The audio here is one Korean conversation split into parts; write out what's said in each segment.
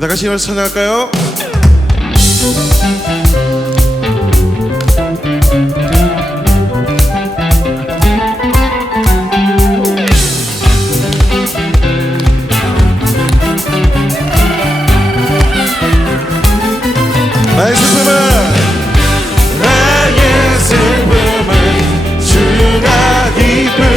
다 같이 이 노래 찬양할까요?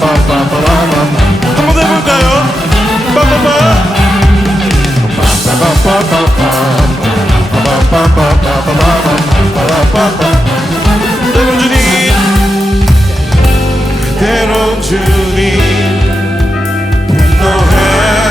한번 더 해볼까요? 빠빠빠. 때론 주님. 때론 주님.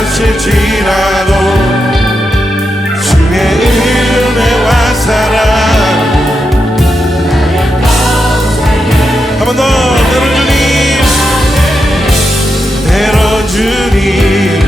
분노하실지라 是你。